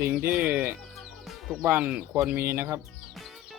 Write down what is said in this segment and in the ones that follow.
สิ่งที่ทุกบ้านควรมีนะครับ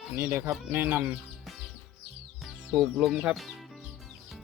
อันนี้เลยครับแนะนำสูบลมครับ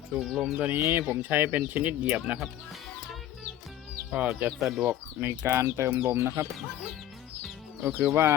สูบลมตัวนี้ผมใช้เป็นชนิดเหยียบนะครับ ก็จะสะดวกในการเติมลมนะครับ ก็คือว่า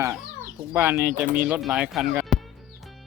ทุกบ้านเนี่ยจะมีรถหลายคันกัน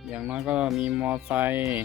อย่างน้อยก็มีมอไซค์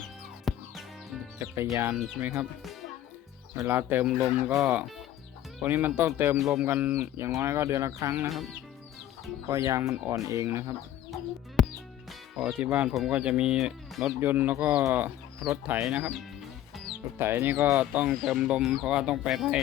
จักรยานใช่ไหมครับ เวลาเติมลมก็ พวกนี้มันต้องเติมลมกันอย่างน้อยก็เดือนละครั้งนะครับเพราะยางมันอ่อนเองนะครับ พอที่บ้านผมก็จะมีรถยนต์แล้วก็รถไถนะครับ รถไถนี่ก็ต้องเติมลมเพราะว่าต้องไปไร่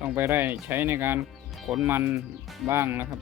ต้องไปไร่ใช้ในการขนมันบ้างนะครับ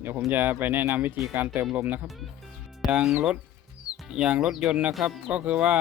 เดี๋ยวผมจะไปแนะนำวิธีการเติมลมนะครับ อย่างรถอย่างรถยนต์นะครับ ก็คือว่า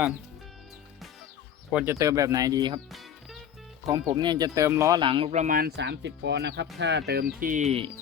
ควรจะเติมแบบไหนดีครับ ของผมเนี่ยจะเติมล้อหลังประมาณ 30ปอนด์นะครับ ถ้าเติมที่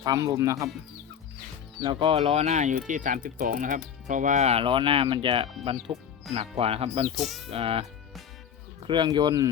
ปั๊มลมนะครับ แล้วก็ล้อหน้าอยู่ที่ 32 นะครับ เพราะว่าล้อหน้ามันจะบรรทุกหนักกว่านะครับ บรรทุกเครื่องยนต์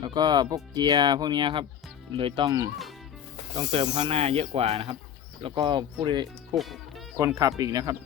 แล้วก็พวกเกียร์พวกนี้ครับเลยต้องต้องเติมข้างหน้าเยอะกว่านะครับ แล้วก็ผู้โดยผู้คนขับอีกนะครับ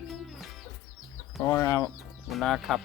เพราะว่าเวลาขับ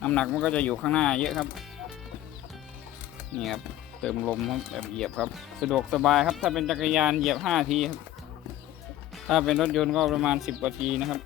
น้ำหนักมันก็จะอยู่ข้างหน้าเยอะครับ นี่ครับเติมลมครับแบบเหยียบครับ สะดวกสบายครับ ถ้าเป็นจักรยานเหยียบห้าทีครับถ้าเป็นรถยนต์ก็ประมาณสิบกว่าทีนะครับ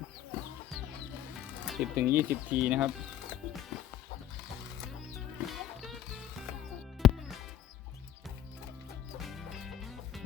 สิบถึงยี่สิบทีนะครับ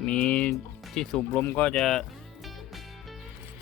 มีที่สูบลมก็จะ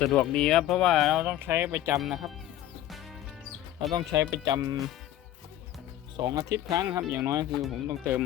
สะดวกดีครับ เพราะว่าเราต้องใช้ประจำนะครับ เราต้องใช้ประจำ สองอาทิตย์ครั้งครับ อย่างน้อยคือผมต้องเติม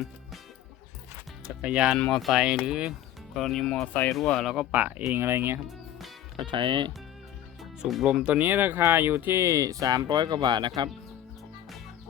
จักรยานมอไซค์หรือกรณีมอไซค์รั่วเราก็ปะเองอะไรเงี้ยครับ ก็ใช้สูบลมตัวนี้ราคาอยู่ที่ 300 กว่าบาทนะครับ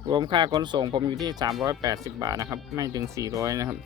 รวมค่าขนส่งผมอยู่ที่ 380 บาทนะครับ ไม่ถึง 400 นะครับ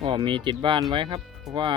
ก็มีติดบ้านไว้ครับ เพราะว่า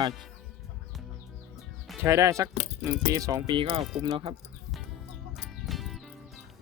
ใช้ได้สัก 1 ปี 2 ปีก็คุ้มแล้วครับ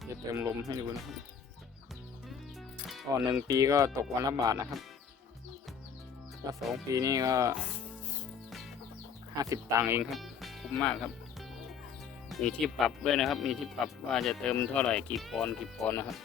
จะเติมลมให้ดูนะครับ ก็หนึ่งปีก็ตกวันละบาทนะครับถ้าสองปีนี่ก็ห้าสิบตังค์เองครับ คุ้มมากครับ มีที่ปรับด้วยนะครับ มีที่ปรับว่าจะเติมเท่าไหร่กี่ปอนกี่ปอนนะครับ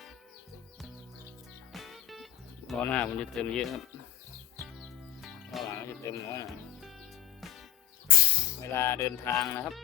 ล้อหน้ามันจะเติมเยอะครับล้อหลังก็จะเติมน้อยหน่อยเวลาเดินทางนะครับ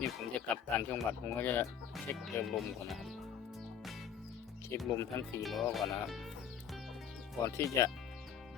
นี่ผมจะกลับต่างจังหวัดผมก็จะเช็คเติมลมก่อนนะครับ เช็คลมทั้งสี่ล้อก่อนนะครับ ก่อนที่จะ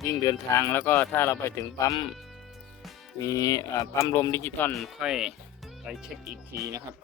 ยิ่งเดินทางแล้วก็ถ้าเราไปถึงปั๊มมีปั๊มลมดิจิตอลค่อยไปเช็คอีกทีนะครับ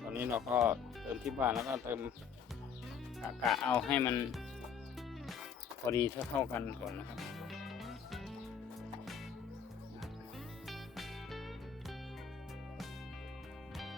ตอนนี้เราก็เติมที่บ้านแล้วก็เติมกะกะเอาให้มัน พอดีเท่าๆกันก่อนนะครับ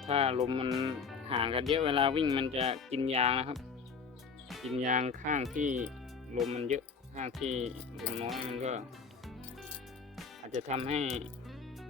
ถ้าลมมัน ห่างกันเยอะเวลาวิ่งมันจะกินยางนะครับ กินยางข้างที่ลมมันเยอะข้างที่ลมน้อยมันก็ อาจจะทำให้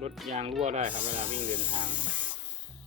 รถยางรั่วได้ครับ เวลาวิ่งเดินทาง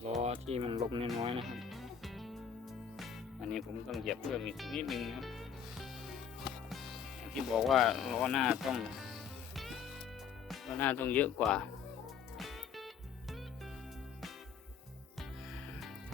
ล้อที่มันลมน้อยๆนะครับ อันนี้ผมต้องเหยียบเพิ่มอีกนิดนึงนะครับที่บอกว่าล้อหน้าต้องล้อหน้าต้องเยอะกว่า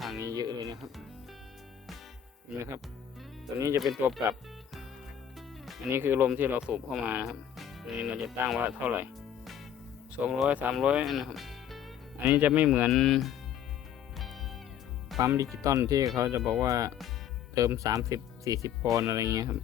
างนี้เยอะเลยนะครับเห็นไหมครับ ตัวนี้จะเป็นตัวปรับ อันนี้คือลมที่เราสูบเข้ามานะครับ ตัวนี้เราจะตั้งว่าเท่าไหร่สองร้อยสามร้อยนะครับ อันนี้จะไม่เหมือนปั๊มดิจิตอลที่เขาจะบอกว่าเติมสามสิบสี่สิบปอนอะไรเงี้ยครับ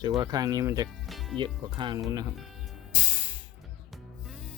ถือว่าข้างนี้มันจะเยอะกว่าข้างนู้นนะครับ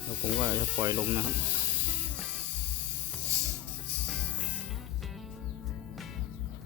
แล้วผมก็จะปล่อยลมนะครับ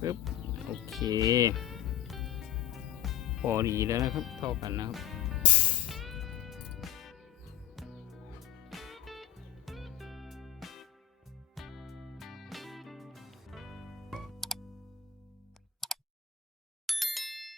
ปึ๊บโอเค พอดีแล้วนะครับเท่ากันนะครับ